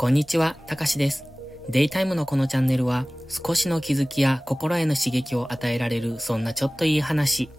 こんにちは、たかしです。デイタイムのこのチャンネルは少しの気づきや心への刺激を与えられるそんなちょっといい話。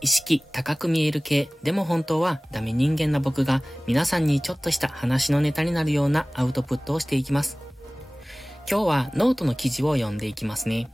意識高く見える系、でも本当はダメ人間な僕が皆さんにちょっとした話のネタになるようなアウトプットをしていきます。今日はノートの記事を読んでいきますね。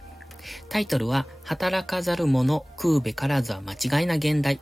タイトルは働かざる者食うべからずは間違いな現代。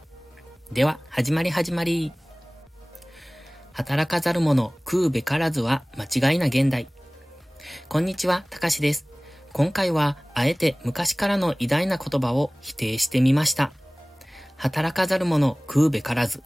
では、始まり始まり。働かざる者食うべからずは間違いな現代。こんにちは、たかしです。今回はあえて昔からの偉大な言葉を否定してみました。働かざる者食うべからず。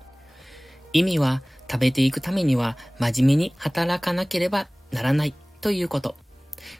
意味は食べていくためには真面目に働かなければならないということ。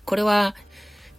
これは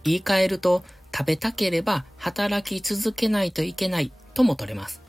言い換えると食べたければ働き続けないといけないとも取れます。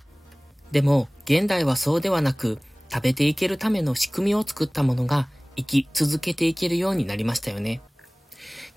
でも現代はそうではなく食べていけるための仕組みを作ったものが生き続けていけるようになりましたよね。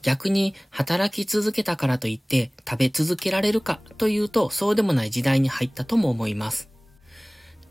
逆に働き続けたからといって食べ続けられるかというとそうでもない時代に入ったとも思います。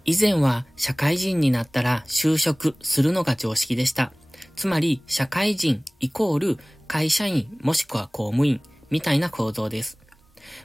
以前は社会人になったら就職するのが常識でした。つまり社会人イコール会社員もしくは公務員みたいな構造です。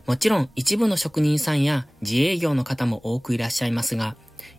もちろん一部の職人さんや自営業の方も多くいらっしゃいますが、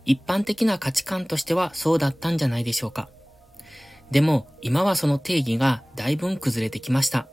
一般的な価値観としてはそうだったんじゃないでしょうか。でも今はその定義がだいぶ崩れてきました。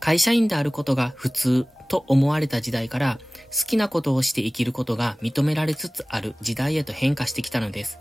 会社員であることが普通と思われた時代から好きなことをして生きることが認められつつある時代へと変化してきたのです。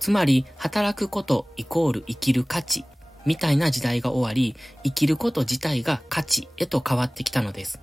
つまり働くことイコール生きる価値みたいな時代が終わり生きること自体が価値へと変わってきたのです。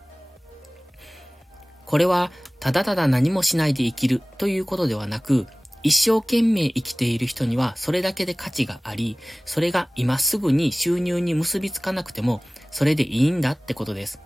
これはただただ何もしないで生きるということではなく、一生懸命生きている人にはそれだけで価値があり、それが今すぐに収入に結びつかなくても、それでいいんだってことです。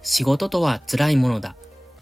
仕事とは辛いものだ。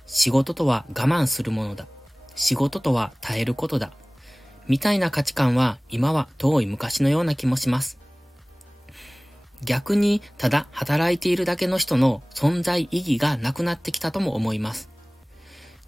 仕事とは我慢するものだ。仕事とは耐えることだ。みたいな価値観は今は遠い昔のような気もします。逆にただ働いているだけの人の存在意義がなくなってきたとも思います。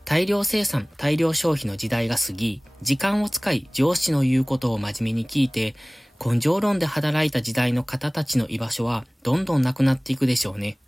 大量生産、大量消費の時代が過ぎ、時間を使い上司の言うことを真面目に聞いて、根性論で働いた時代の方たちの居場所はどんどんなくなっていくでしょうね。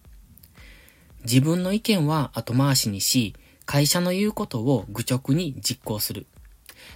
自分の意見は後回しにし、会社の言うことを愚直に実行する。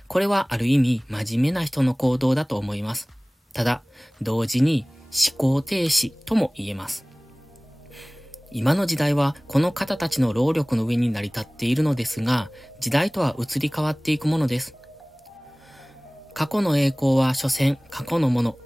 これはある意味真面目な人の行動だと思います。ただ、同時に思考停止とも言えます。今の時代はこの方たちの労力の上に成り立っているのですが、時代とは移り変わっていくものです。過去の栄光は所詮過去のもの。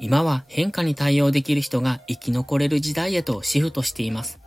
今は変化に対応できる人が生き残れる時代へとシフトしています。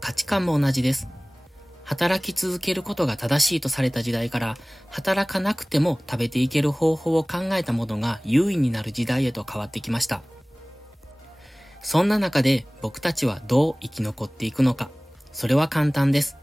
価値観も同じです。働き続けることが正しいとされた時代から、働かなくても食べていける方法を考えたものが優位になる時代へと変わってきました。そんな中で僕たちはどう生き残っていくのか。それは簡単です。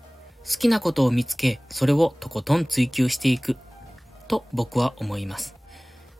好きなことを見つけ、それをとことん追求していく。と僕は思います。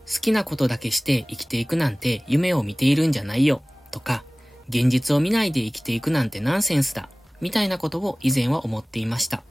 好きなことだけして生きていくなんて夢を見ているんじゃないよ。とか、現実を見ないで生きていくなんてナンセンスだ。みたいなことを以前は思っていました。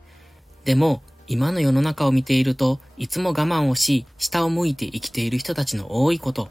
でも、今の世の中を見ていると、いつも我慢をし、下を向いて生きている人たちの多いこと。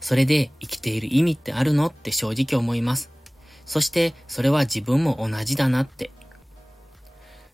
それで生きている意味ってあるのって正直思います。そして、それは自分も同じだなって。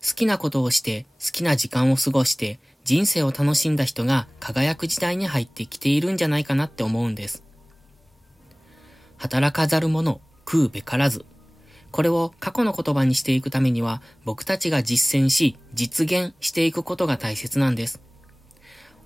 好きなことをして、好きな時間を過ごして、人生を楽しんだ人が輝く時代に入ってきているんじゃないかなって思うんです。働かざる者、食うべからずこれを過去の言葉にしていくためには、僕たちが実践し、実現していくことが大切なんです。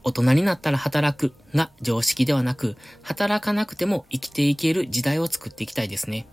大人になったら働くが常識ではなく、働かなくても生きていける時代を作っていきたいですね。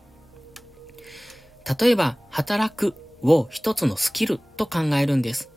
例えば、働くを一つのスキルと考えるんです。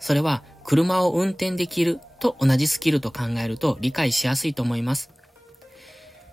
それは、車を運転できると同じスキルと考えると理解しやすいと思います。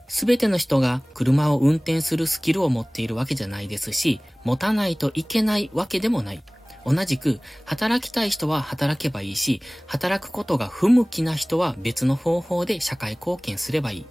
すべての人が車を運転するスキルを持っているわけじゃないですし、持たないといけないわけでもない。同じく、働きたい人は働けばいいし、働くことが不向きな人は別の方法で社会貢献すればいい。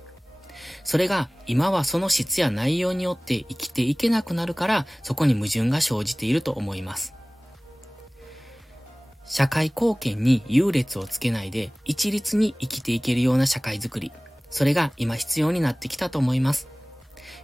それが、今はその質や内容によって生きていけなくなるから、そこに矛盾が生じていると思います。社会貢献に優劣をつけないで一律に生きていけるような社会づくり。それが今必要になってきたと思います。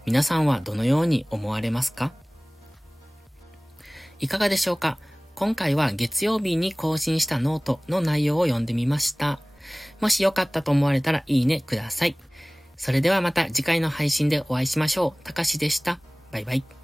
皆さんはどのように思われますか？いかがでしょうか？今回は月曜日に更新したノートの内容を読んでみました。もしよかったと思われたらいいねください。それではまた次回の配信でお会いしましょう。たかしでした。バイバイ。